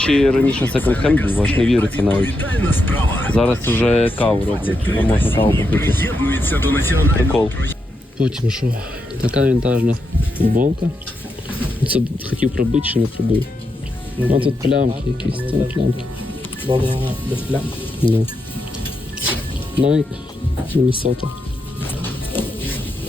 Речі, раніше секонд-хенд був, аж не віриться навіть. Зараз вже каву роблять, а можна каву попити. Прикол. Потім що? Така вінтажна футболка. Це хотів пробити чи не пробив. А тут плямки якісь, там плямки. без плям. Да. Nike, Minnesota.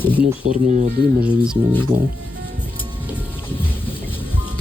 Одну формулу 1 може візьму, не знаю.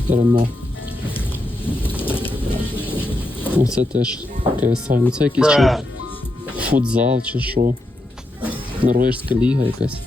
Рено. Оце теж KSI. Ну це якийсь чи футзал чи що. Норвежська ліга якась.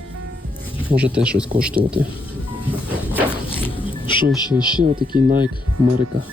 Може теж щось коштувати. Що ще? Ще отакий Nike Америка.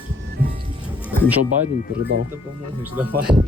Джо Байден передав. Допоможеш, давай.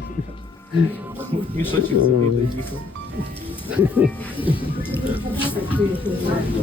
Мішочок собі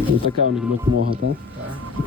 Ну, така у них допомога, так?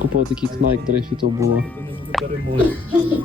Купив таких Nike трефітів було. Переможе.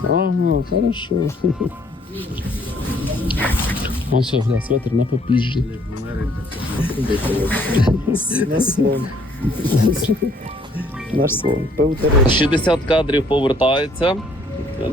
Ага, хорошо. Ось все, гля, светр на попіжжі. На слон. Наш слон. Пивтори. 60 кадрів повертаються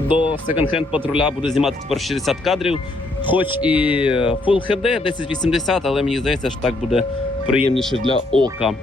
до секонд-хенд патруля. Буду знімати тепер 60 кадрів. Хоч і Full HD 1080, але мені здається, що так буде приємніше для ока.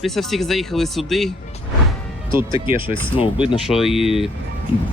Після всіх заїхали сюди. Тут таке щось, ну, видно, що і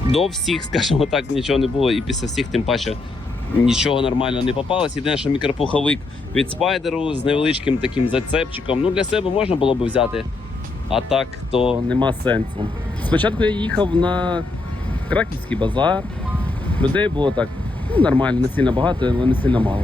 до всіх, скажімо так, нічого не було, і після всіх, тим паче, нічого нормально не попалось. Єдине, що мікропуховик від спайдеру з невеличким таким зацепчиком. Ну, для себе можна було б взяти, а так то нема сенсу. Спочатку я їхав на Краківський базар. Людей було так ну, нормально, не сильно багато, але не сильно мало.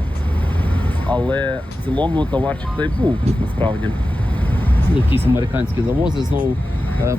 Але в цілому товарчик той був насправді. Якісь американські завози знову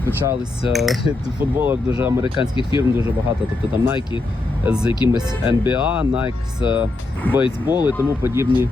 почалися. Футболок дуже американських фірм дуже багато. Тобто там Nike з якимось NBA, Nike з е, бейсбол і тому подібні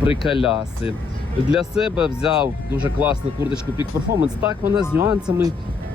приколяси. Для себе взяв дуже класну курточку Peak Performance. Так, вона з нюансами.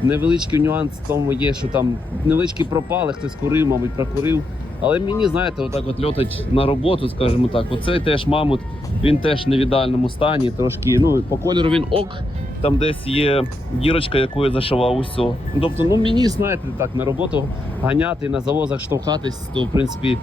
Невеличкий нюанс в тому є, що там невеличкі пропали, хтось курив, мабуть, прокурив. Але мені, знаєте, отак от льотать на роботу, скажімо так. Оцей теж мамут, він теж не в ідеальному стані. Трошки, ну, по кольору він ок, там десь є дірочка, яку я зашивав усе. Тобто, ну мені, знаєте, так на роботу ганяти, на завозах штовхатись, то в принципі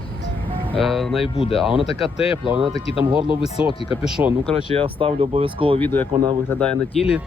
не буде. А вона така тепла, вона такі там горло високі, капюшон. Ну, коротше, я вставлю обов'язково відео, як вона виглядає на тілі.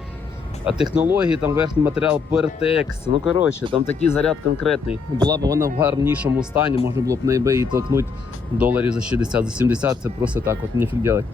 А технології, там верхній матеріал Pertex, ну коротше, там такий заряд конкретний. Була б вона в гарнішому стані, можна було б на eBay толкнути доларів за 60, за 70, це просто так, от ніфіг делать.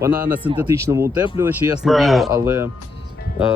Вона на синтетичному утеплювачі, ясно але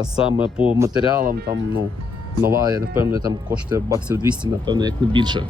саме по матеріалам там, ну, нова, я не впевнений, там коштує баксів 200, напевно, як не більше.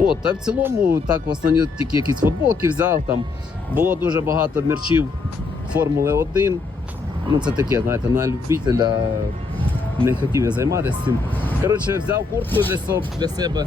От, та в цілому, так, в основні тільки якісь футболки взяв. Там було дуже багато мерчів Формули 1. Ну, це таке, знаєте, на любителя не хотів я займатися цим. Коротше, взяв куртку для, для себе.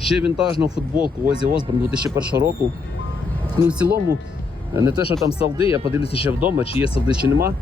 Ще вінтажну футболку Озі Осборн 2001 року. Ну, в цілому, не те, що там салди, я подивлюся ще вдома, чи є салди, чи нема.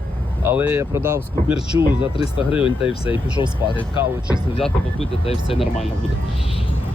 Але я продав скуп мерчу за 300 гривень та і все, і пішов спати. Каву чисто взяти, попити, та і все нормально буде.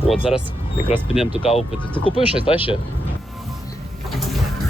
От зараз якраз підемо ту каву пити. Ти купив щось, так ще?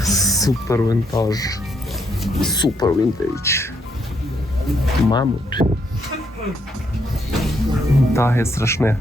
Супер вінтаж. Супер вінтаж. Мамут. Таги страшне.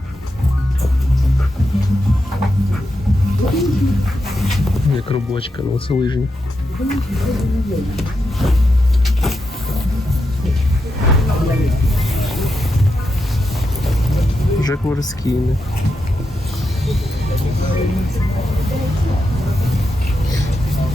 Як робочка на лижні. Жек Ворскіни.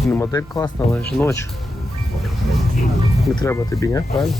Ну, модель класна, але жіноча. Не треба тобі, не? Правильно?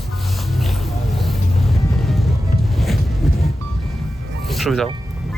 Що взяв?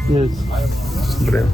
Ні. Блин.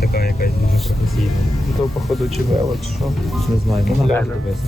Така якась дуже професійна. То походу чи вело, чи що? Не знаю, ну Глянь. нагадую дивися.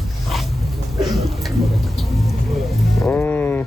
О,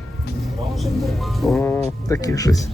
о, таке щось.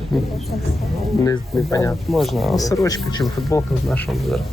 Не, непонятно. Можна. А сорочка чи футболка в нашому зараз.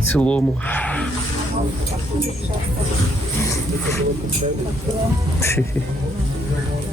В цілому.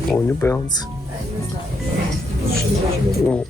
О, New Balance. О,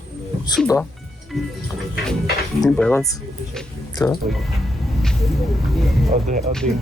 сюда. Balance. Так. Один, один.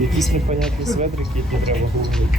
Якісь непонятні светрики, які треба гуглити.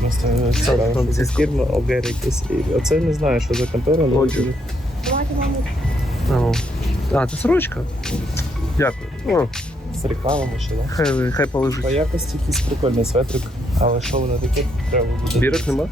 Просто там цікаво, ці- це фірма Огер якийсь. Оце не знаю, що за контора, але Отже. А, це сорочка? Дякую. О, з рекламами ще, да? хай, хай полежить. По якості якийсь прикольний светрик, але що воно таке, треба буде. Бірок нема?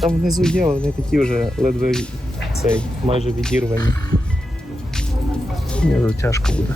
Там внизу є, але вони такі вже ледве цей, майже відірвані. Ні, ну тяжко буде.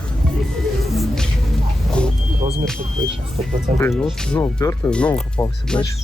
Розмір тут пише 100%. Блин, ну от знову твердий, знову попався, бачиш?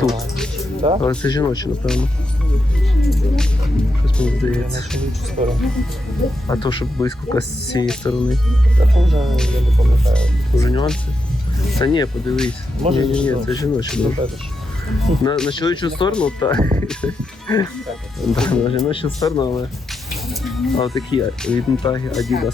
Тут. Так? Але це жіночі, напевно. Щось мені Я здається. на чоловічу сторону. А то, щоб близько якось з цієї сторони. Та то вже я не пам'ятаю. Уже нюанси. Та ні, подивись. Може, ні, ні, ні, що? це жіночі. Ну, дуже. теж. На, на чоловічу сторону, так. Да, на жіночу сторону, але. А такі від Мотаги Adidas.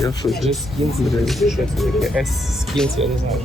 Я в шоці. G skins, що? S skins, я не знаю.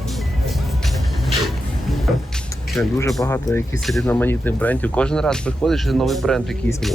Дуже багато якихось різноманітних брендів. Кожен раз приходиш і новий бренд якийсь. Ну.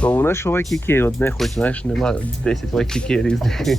То воно що в IKK одне, хоч знаєш, нема 10 в IKK різних.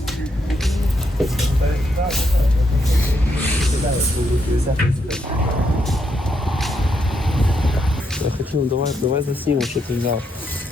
Я хотів, ну, давай, давай заснімемо, що ти взяв.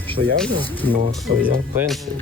Що я взяв? Ну, хто взяв? Пенсію.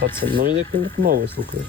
Пацан, ну як він як новий, слухай.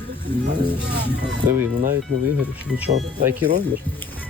Диви, ну навіть не вигорів, нічого. А який розмір?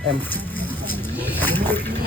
М.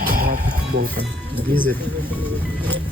Гарна футболка. Дізель.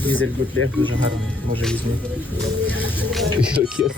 Дізель бутлег дуже гарний. Може візьму. Ракет.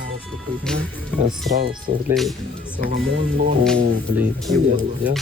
Я сразу сорляю. Соломон Лон. О, блін. Я, я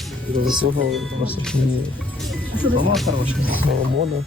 на сохранення Соломон хороший. Соломона.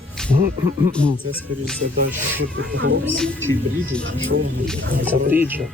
Це, скоріш за те, що тут хлопці, чи бріджі, чи що вони. Це бріджа.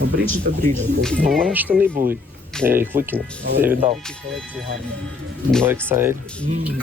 Ну, бріджі та бріджі. Ну, у мене штани були. Я їх викинув. Я віддав. Колекції гарні. 2 XL. М.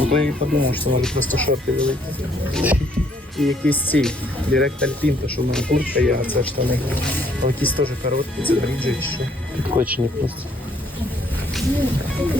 От я і подумав, що може просто шорти великі. І якісь ці Direct Alpine, що в мене куртка є, а це штани. А якісь теж короткі, це бріджі чи що. Підкочені просто.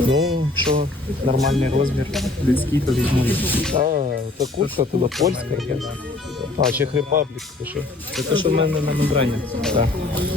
Ну, що нормальний розмір, людський, то візьму. А, та куртка туди польська. якась. А, Czech Republic, це що? Це те, що в мене на мембрані. Так.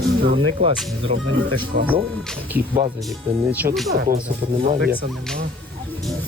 Ну, Вони класні, зроблені теж класно. Ну, такі бази, якби нічого тут такого супер немає. Текса нема.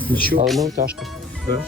Нічого. Але ну тяжко. Да.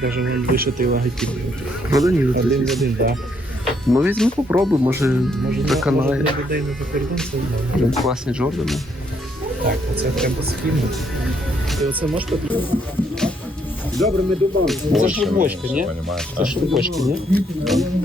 Даже він вишитий логотип. Один в один, так. Ну візьми попробуй, може Може, може доконає. для людей не за кордон це знаю. Блін, Класні Джордани. Так, оце треба східно. І оце можеш тут? Добрими дубами. Це ж рубочка, ні? Понимаешь? Це ж рубочки, ні?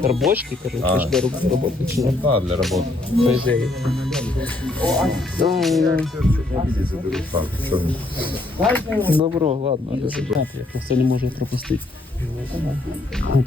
Рубочки, кажу, це ж для роботи чи ні? Да, для работы. По ідеї. Ну? Добро, ладно, результат я просто не можу пропустити.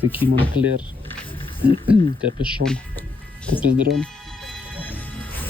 Такий Монклер. Капюшон. Капюздрон.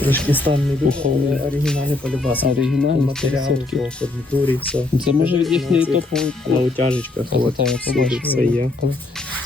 Трошки стан не дуже, але оригінальний полюбас. Оригінальний Матеріали, 100%. по фурнітурі, все. Це може від їхньої Це топової На куртки. утяжечках, Та, от, всюди все є.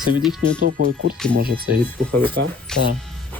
Це від їхньої топової куртки може це. Від пуховика, Так.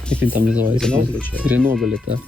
Як він там називається? Греноблі чи? Греноблі, так.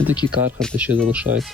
І такі кархарти ще залишаються.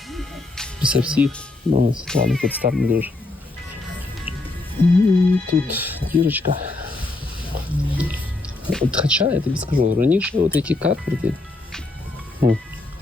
Після всіх, ну, ладно, тут стан не дуже. Тут дірочка. От хоча, я тобі скажу, раніше от які кархарти, ну,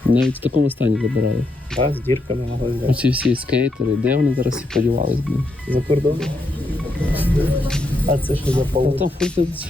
навіть в такому стані забирали. Так, з дірками могли взяти. Оці всі скейтери, де вони зараз всі подівались? блін? За кордоном. А це що за А полу? там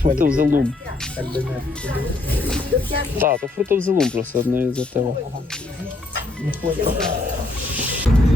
фруктов залум. Так би не. Так, то фруктов залум просто одне з РТВ.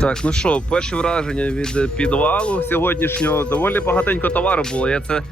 Так, ну що, перші враження від е, підвалу сьогоднішнього доволі багатенько товару було. Я це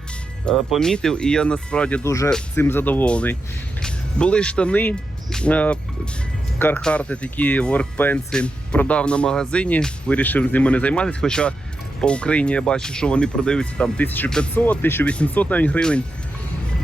помітив і я насправді дуже цим задоволений. Були штани, е, кархарти, такі воркпенси. Продав на магазині, вирішив з ними не займатися. Хоча по Україні я бачу, що вони продаються там 1500, 1800 навіть гривень.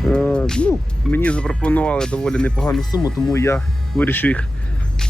Е, ну, мені запропонували доволі непогану суму, тому я вирішив їх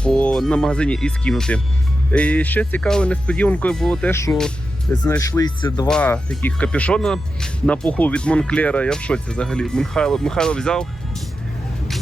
по, на магазині і скинути. І ще цікавою несподіванкою було те, що знайшлися два таких капюшона на пуху від Монклера. Я в шоці взагалі. Михайло, Михайло взяв.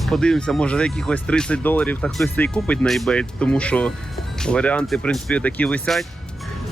Подивимося, може за якихось 30 доларів та хтось це і купить на eBay, тому що варіанти, в принципі, такі висять.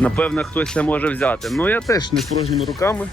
Напевно, хтось це може взяти. Ну я теж не з порожніми руками.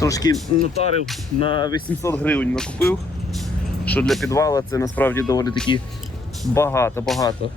Трошки натарив на 800 гривень накупив. що для підвала це насправді доволі таки багато, багато.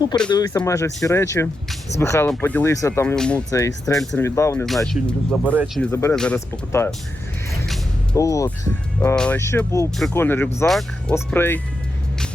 Ну, передивився майже всі речі. З Михайлом поділився, там йому цей стрельцем віддав, не знаю, чи він забере, чи не забере, зараз попитаю. От. А, ще був прикольний рюкзак Оспрей.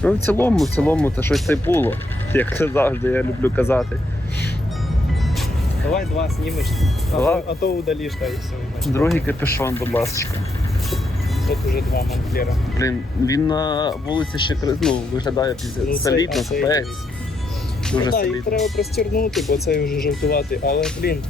Ну, в цілому, в цілому, це щось й було, як це завжди, я люблю казати. Давай два знімеш, а, то- а то удалиш, та і все. Другий капюшон, будь ласка. Тут уже два манклера. Блін, він на вулиці ще ну, виглядає пізде- Ну, солідно, а. Дуже Ну, так, їх треба простірнути, бо цей вже жовтувати. Але, блін,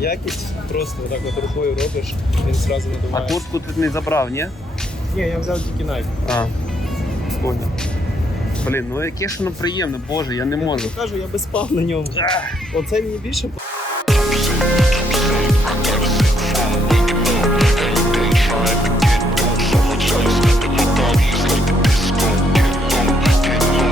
якість просто так от рукою робиш, він зразу А надуває. куртку ти не забрав, ні? Ні, я взяв тільки найк. А, понял. Блін, ну яке ж воно приємне, боже, я не можу. Я Кажу, я би спав на ньому. Оце мені більше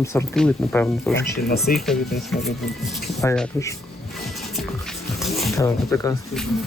Потім сортують, напевно, Там ще насихові десь може бути. А як ж? Так, така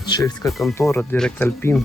чеська контора, Direct Alpin.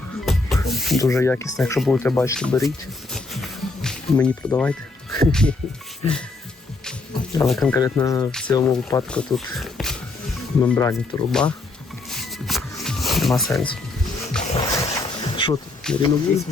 Дуже якісна, якщо будете бачити, беріть. Мені продавайте. Але конкретно в цьому випадку тут мембрані труба. Нема сенсу. Що тут?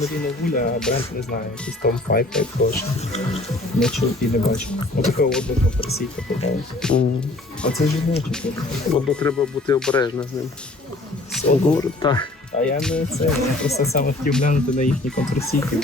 Маріна Гуля, а бренд не знаю, якийсь 5 так хороший. Не чув і не бачив. Отака облака персійка попалась. М, А це жіночі. Бо треба бути обережним з ним. Ого. Так. А я не це, я просто саме хотів глянути на їхні контрсійки.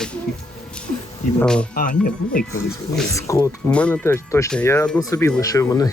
А. А, ні, були колись. були. Скот. У мене теж точно. Я одну собі лишив мене.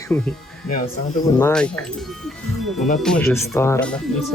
Ні, саме доволі. Nike. Вона теж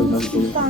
в нас була.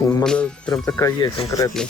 У мене прям така є конкретно.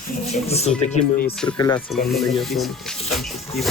З такими от приколяцями в мене є. Там щось і.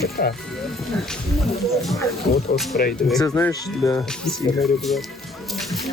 Така. От оспрей, диви. Це знаєш для,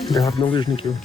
для гарнолижників.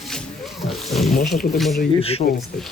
Можна туди може її І використати.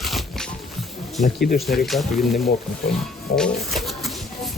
Накидаєш на рюкзак, і він не мокне, понял? О,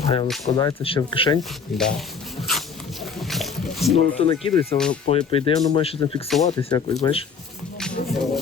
А воно складається ще в кишеньку. да. Ну, то накидається, по, по ідеї воно має ще там фіксуватися якось, бачиш?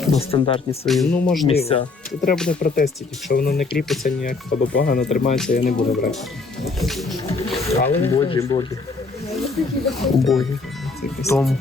На стандартні свої Ну, можливо. місця. Тут треба буде протестити. Якщо воно не кріпиться ніяк або погано тримається, я не буду брати. Але Боді, боді. Боді. це Том.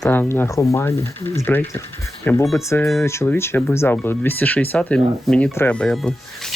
Там на Хомані з брейкер. Я був би це чоловіче, я б взяв би 260 мені треба, я б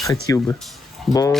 хотів би. Бо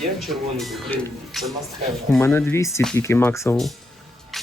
є червоний, блін, це must у мене 200 тільки максимум.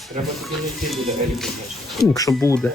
Треба тоді не йти буде еліку, значить. Якщо буде.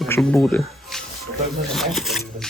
Якщо буде. Так в мене знаєш,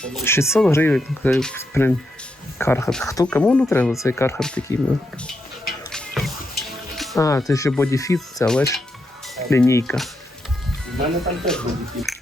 там, десь 600 гривень, блін, кархат. Хто кому не треба цей кархат такий? Ну? А, це ще бодіфіт, це бачиш? Лінійка.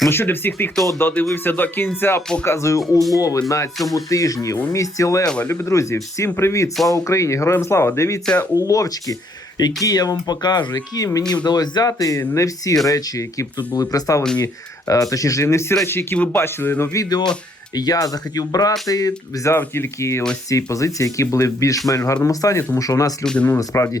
Ну що для всіх тих, хто додивився до кінця, показую улови на цьому тижні у місті Лева. Любі друзі, всім привіт! Слава Україні! Героям слава! Дивіться уловчики, які я вам покажу, які мені вдалося взяти. Не всі речі, які б тут були представлені, е, точніше, не всі речі, які ви бачили на відео. Я захотів брати, взяв тільки ось ці позиції, які були в більш-менш гарному стані, тому що у нас люди, ну насправді,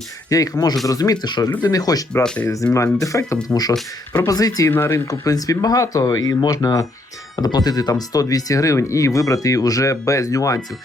я їх можу зрозуміти, що люди не хочуть брати з мінімальним дефектом, тому що пропозицій на ринку в принципі багато, і можна доплатити там 100-200 гривень і вибрати вже без нюансів.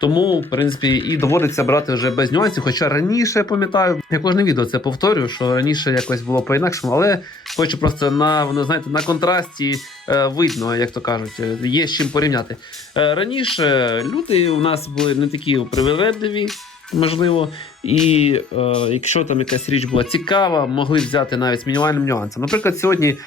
Тому, в принципі, і доводиться брати вже без нюансів. Хоча раніше пам'ятаю, я кожне відео це повторюю, що раніше якось було по-інакшому, але хочу просто на воно знаєте на контрасті е, видно, як то кажуть, е, є з чим порівняти. Е, раніше люди у нас були не такі привилегливі, можливо, і е, якщо там якась річ була цікава, могли взяти навіть з мінімальним нюансом. Наприклад, сьогодні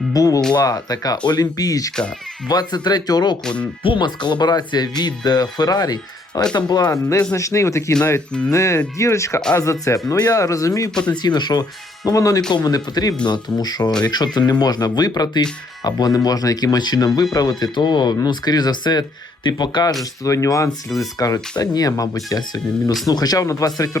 була така олімпійська 23-го року Puma з колаборація від е, Ferrari. Але там була незначний, отакий навіть не дірочка, а зацеп. Ну я розумію потенційно, що ну, воно нікому не потрібно, тому що якщо це не можна випрати або не можна якимось чином виправити, то ну, скоріш за все, ти покажеш той нюанс, люди скажуть, та ні, мабуть, я сьогодні мінус. Ну, хоча на 23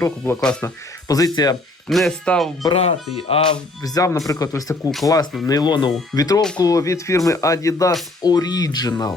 року була класна позиція. Не став брати, а взяв, наприклад, ось таку класну нейлонову вітровку від фірми Adidas Original.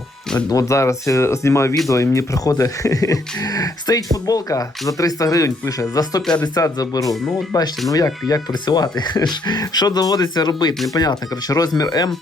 От зараз я знімаю відео і мені приходить стоїть футболка за 300 гривень, пише за 150 заберу. Ну от бачите, ну як, як працювати? Що доводиться робити? Непонятно. Коротше, розмір М.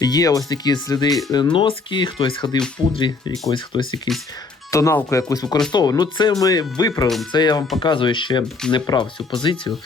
Є ось такі сліди е, носки, хтось ходив в пудрі, якось хтось якийсь тоналку якусь використовував. Ну це ми виправимо. Це я вам показую ще не прав цю позицію.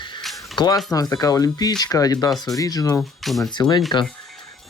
Класна ось така олімпійчика, Adidas Original, вона ціленька.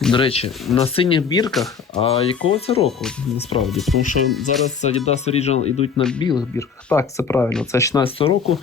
До речі, на синіх бірках, а якого це року насправді? Тому що зараз Adidas Original йдуть на білих бірках. Так, це правильно, це 16 року.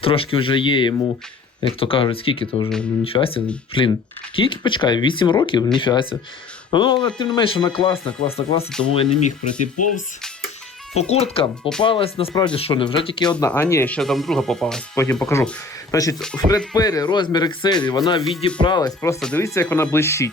Трошки вже є йому, як то кажуть, скільки то вже, ну ніфіга сі, блін, скільки почекай, 8 років, ніфіга сі. Ну, але тим не менше, вона класна, класна, класна, тому я не міг пройти повз. По курткам попалась насправді що не вже тільки одна. А ні, ще там друга попалась, потім покажу. Значить, Фред Перрі, розмір XL, вона відіпралась. Просто дивіться, як вона блищить.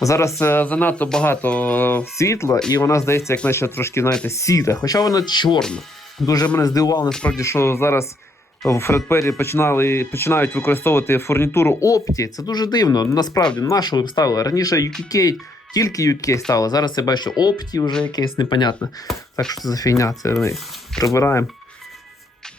Зараз е, занадто багато е, світла, і вона здається, як наче трошки, знаєте, сіра, хоча вона чорна. Дуже мене здивувало насправді, що зараз в Фред Перрі починали, починають використовувати фурнітуру опті. Це дуже дивно. Насправді, на що ви б ставили? Раніше UKK, тільки UK ставили. Зараз я бачу опті вже якесь непонятне. Так що це за фігня, це ми прибираємо.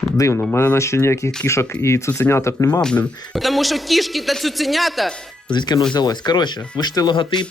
Дивно, в мене наче ніяких кішок і цуценяток нема, блін. Тому що кішки та цуценята Звідки воно взялось? Коротше, вишти логотип,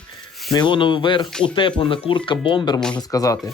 нейлоновий верх, утеплена куртка бомбер, можна сказати.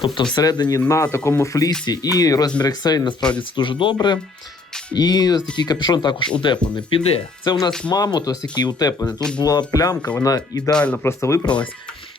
Тобто всередині на такому флісі і розмір XL, насправді це дуже добре. І ось такий капюшон також утеплений. Піде. Це у нас мамот ось такий утеплений. Тут була плямка, вона ідеально просто виправилась.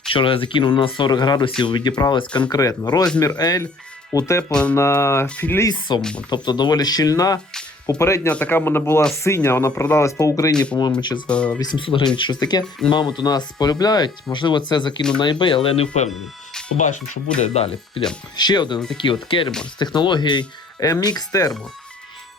Вчора я закинув на 40 градусів, відібралась конкретно. Розмір L утеплена флісом, тобто доволі щільна. Попередня така в мене була синя, вона продалась по Україні, по-моєму, чи за 800 гривень, чи щось таке. Мамут у нас полюбляють. Можливо, це закину на eBay, але не впевнений. Побачимо, що буде далі. Підемо. Ще один такий от кермор з технологією MX Thermo.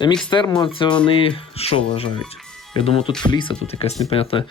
Thermo це вони що вважають? Я думаю, тут фліса, тут якась непонятна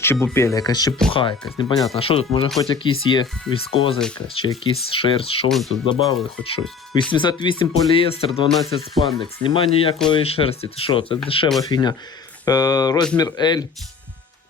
чебупеля, якась чепуха, якась непонятна. Що тут? Може, хоч якісь є віскоза якась, чи якийсь шерсть, що вони тут додали, хоч щось. 88 поліестер, 12 спандекс. Нема ніякої шерсті. Ти що, це дешева фігня. Е, розмір L.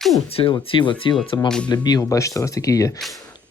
Ну, ціла, ціла, ціла. Це, мабуть, для бігу, бачите, ось такі є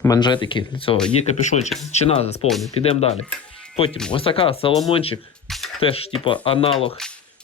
манжетики для цього. Є капюшончик, чина засповнений. Підемо далі. Потім ось така Соломончик, теж, типу, аналог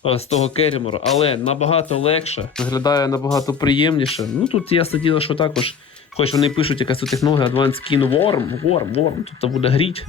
е, з того керімору, але набагато легше, виглядає набагато приємніше. Ну тут ясно діло, що також, хоч вони пишуть якась тут технологія Advanced Skin Warm, Warm, Warm, тобто буде гріть.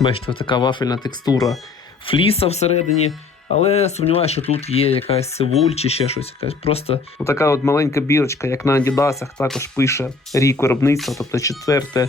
Бачите, така вафельна текстура фліса всередині. Але сумніваюся, що тут є якась вуль чи ще щось. Якась просто така от маленька бірочка, як на Адідасах, також пише рік виробництва, тобто четверте,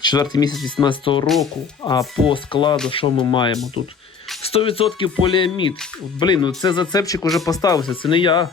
четвертий місяць 18-го року. А по складу, що ми маємо тут? 100% поліамід. Блін, ну це зацепчик уже поставився. Це не я.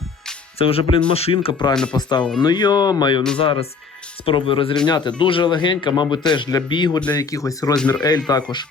Це вже, блін, машинка правильно поставила. Ну йо-моє, ну зараз спробую розрівняти. Дуже легенька, мабуть, теж для бігу, для якихось розмір L також.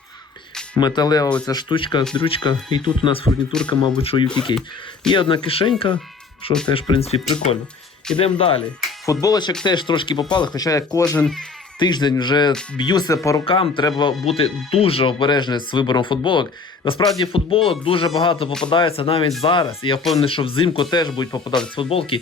Металева оця штучка, дрючка. І тут у нас фурнітурка, мабуть, що UTK. Є одна кишенька, що теж, в принципі, прикольно. Ідемо далі. Футболочок теж трошки попали, хоча я кожен тиждень вже б'юся по рукам. Треба бути дуже обережним з вибором футболок. Насправді футболок дуже багато попадається навіть зараз. І я впевнений, що взимку теж будуть попадати футболки.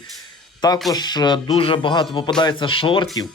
Також е, дуже багато попадається шортів.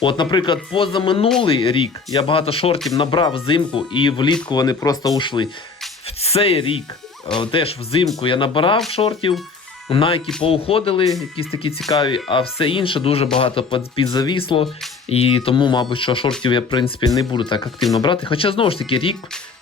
От, наприклад, позаминулий рік я багато шортів набрав взимку і влітку вони просто ушли. В цей рік е, теж взимку я набирав шортів, найки поуходили, якісь такі цікаві, а все інше дуже багато підзавісло. І тому, мабуть, що шортів я в принципі не буду так активно брати. Хоча знову ж таки рік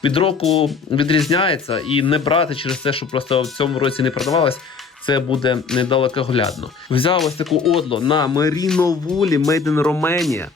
від року відрізняється, і не брати через те, що просто в цьому році не продавалось. Це буде недалекоглядно. Взяв ось таку одло на Woolly Made in Romania.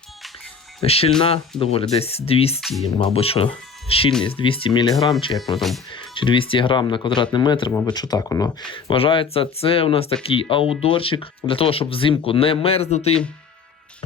Щільна доволі десь 200, мабуть, що щільність 200 мг, чи як воно там, чи 200 грам на квадратний метр, мабуть, що так воно вважається. Це у нас такий аудорчик для того, щоб взимку не мерзнути.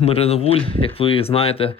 Мериновуль, як ви знаєте,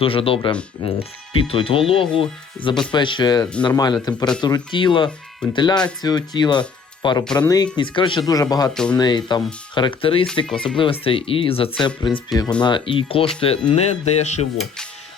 дуже добре впітують вологу, забезпечує нормальну температуру тіла, вентиляцію тіла, паропроникність. Коротше, дуже багато в неї там характеристик, особливостей, і за це, в принципі, вона і коштує недешево.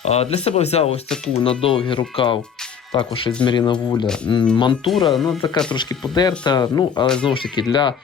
А Для себе взяв ось таку на довгий рукав, також із Меріна Вуля мантура. Ну, така трошки подерта. Ну, але знову ж таки, для?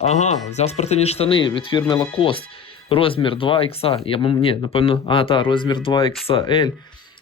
Ага, взяв спортивні штани від фірми Lacoste. Розмір 2XA. Я м- ні, напевно, а, та, розмір 2XL.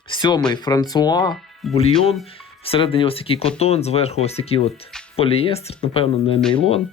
Сьомий Франсуа, бульйон. Всередині ось такий котон, зверху ось такий от полієстер, напевно, не нейлон.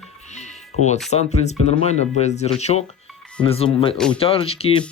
От, стан, в принципі, нормально, без дірочок. Внизу утяжечки.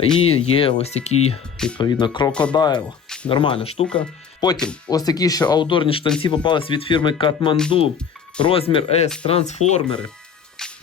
І є ось такий, відповідно, крокодайл. Нормальна штука. Потім ось такі ще аудорні штанці попались від фірми Kathmandu. Розмір S, трансформери.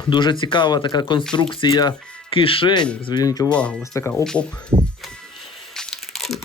Дуже цікава така конструкція кишень. Зверніть увагу, ось така оп-оп.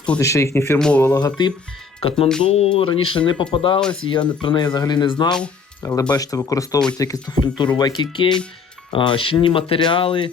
Тут ще їхній фірмовий логотип. Катманду раніше не попадалось, і я про неї взагалі не знав. Але бачите, використовують якісну фурнітуру YKK, щільні матеріали.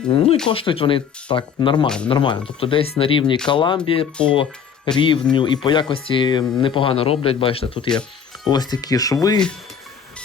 Ну і коштують вони так нормально, нормально. Тобто десь на рівні Каламбі по рівню і по якості непогано роблять. Бачите, тут є ось такі шви,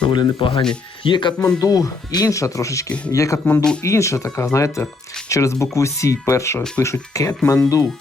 доволі непогані. Є Катманду інша трошечки. Є Катманду інша така, знаєте, через букву Сі першою пишуть Кетманду.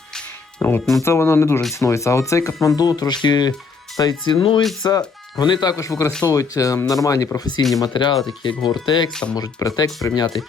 От, ну це воно не дуже цінується. А оцей Катманду трошки та й цінується. Вони також використовують е, нормальні професійні матеріали, такі як Gore-Tex, там можуть Pretex приміняти.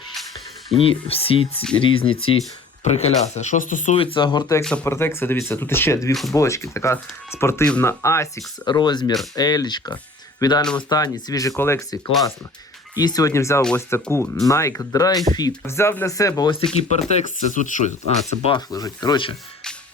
І всі ці різні ці приколяси. Що стосується Гортекса, Пертекса, дивіться, тут ще дві футболочки. Така спортивна Asics, розмір Елічка. В ідеальному стані, свіжі колекції, класно. І сьогодні взяв ось таку Nike Dry Fit. Взяв для себе ось такий Pertex. Це тут що? А, це баф лежить. Коротше,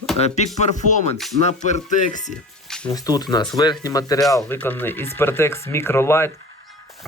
е, Peak Performance на Пертексі. Ось тут у нас верхній матеріал виконаний із Pertex Microlight.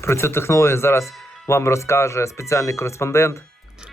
Про цю технологію зараз вам розкаже спеціальний кореспондент.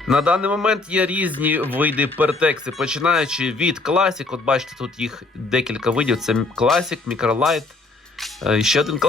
На даний момент є різні види пертекси, починаючи від Classic, от бачите, тут їх декілька видів: це Classic, Microlight, е, ще один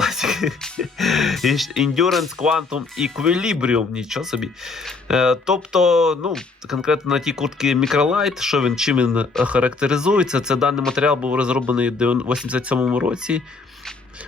і Endurance, Quantum, Equilibrium, нічого собі. Е, Тобто, ну, конкретно на ті куртки Microlight, що він, чим він характеризується, це даний матеріал був розроблений в 87-му році.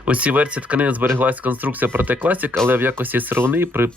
У цій версії тканини збереглась конструкція Protect Classic, але в якості сировини при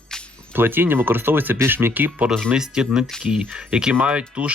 плетінні використовуються більш м'які порожнисті нитки, які мають ту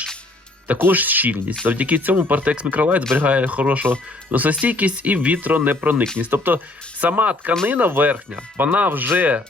ж таку ж щільність. Завдяки цьому Partex Microlight зберігає хорошу носостійкість і вітронепроникність. Тобто сама тканина верхня, вона вже е,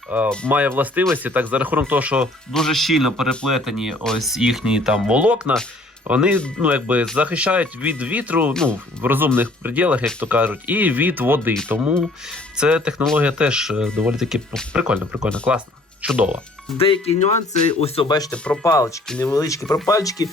має властивості, так за рахунок того, що дуже щільно переплетені ось їхні там волокна. Вони ну, якби захищають від вітру, ну в розумних пределах, як то кажуть, і від води. Тому ця технологія теж е, доволі таки прикольна, прикольна, класна, чудова. Деякі нюанси, ось бачите, пропалочки, невеличкі пропалочки.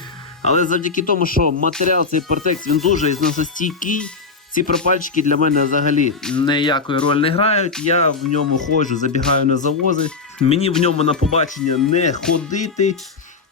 Але завдяки тому, що матеріал цей портекс він дуже ізносостійкий, ці пропальчики для мене взагалі ніякої ролі не грають. Я в ньому ходжу, забігаю на завози. Мені в ньому на побачення не ходити.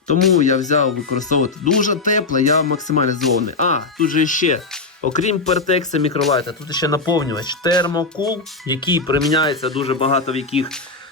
Тому я взяв використовувати дуже тепле, я максимально здоволений. А, тут же ще, окрім пертекса мікролайта, тут ще наповнювач термокул, який приміняється дуже багато в яких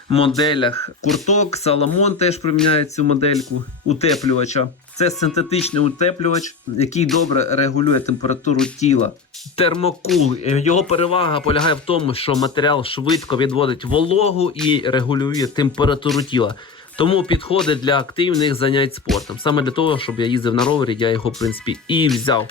моделях. Курток, Саламон теж приміняє цю модельку утеплювача. Це синтетичний утеплювач, який добре регулює температуру тіла. Термокул. Його перевага полягає в тому, що матеріал швидко відводить вологу і регулює температуру тіла. Тому підходить для активних занять спортом. Саме для того, щоб я їздив на ровері, я його в принципі і взяв.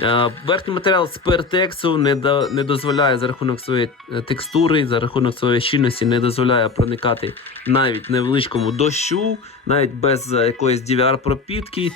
Е, Верхній матеріал з пертексу не, до, не дозволяє за рахунок своєї е, текстури, за рахунок своєї щільності, не дозволяє проникати навіть невеличкому дощу, навіть без е, якоїсь DVR-пропітки.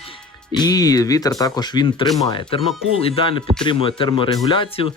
І вітер також він тримає. Термокул ідеально підтримує терморегуляцію,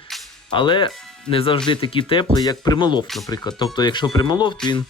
але не завжди такий теплий, як примолофт, наприклад. Тобто, якщо примолофт, він,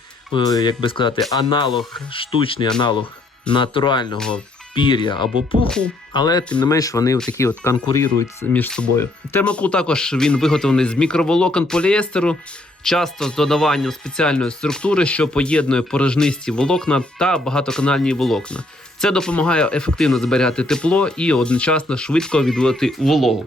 як би сказати, аналог, штучний аналог натурального пір'я або пуху, але тим не менш вони такі от конкурують між собою. Термокул також він виготовлений з мікроволокон поліестеру, часто з додаванням спеціальної структури, що поєднує порожнисті волокна та багатоканальні волокна. Це допомагає ефективно зберігати тепло і одночасно швидко відводити вологу.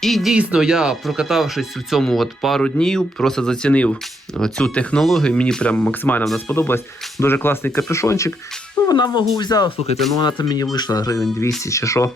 І дійсно, я прокатавшись в цьому от пару днів, просто зацінив е, цю технологію. Мені прям максимально вона сподобалась. Дуже класний капюшончик. Вона вагу взяла, слухайте, ну вона там мені вийшла гривень 200 чи що.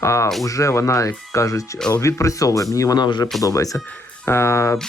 а вже вона, як кажуть, відпрацьовує. Мені вона вже подобається. А,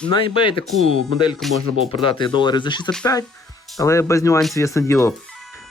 на eBay таку модельку можна було продати доларів за 65, але без нюансів, ясне діло.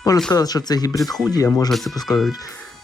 Можна сказати, що це гібрид худі, а може це сказати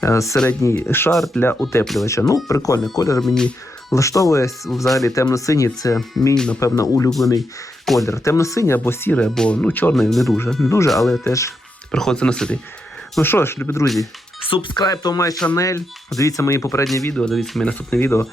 е, середній шар для утеплювача. Ну, прикольний колір мені влаштовує. Взагалі темно-синій це мій, напевно, улюблений колір. Темно-синій або сірий, або ну, чорний не дуже. Не дуже, але теж приходиться носити. Ну що ж, любі друзі, субскрайб то май Шанель. дивіться мої попередні відео, дивіться мої наступне відео.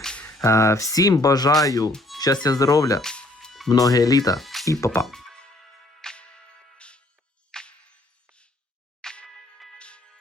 Всім бажаю щастя, здоров'я, многе літа і па-па.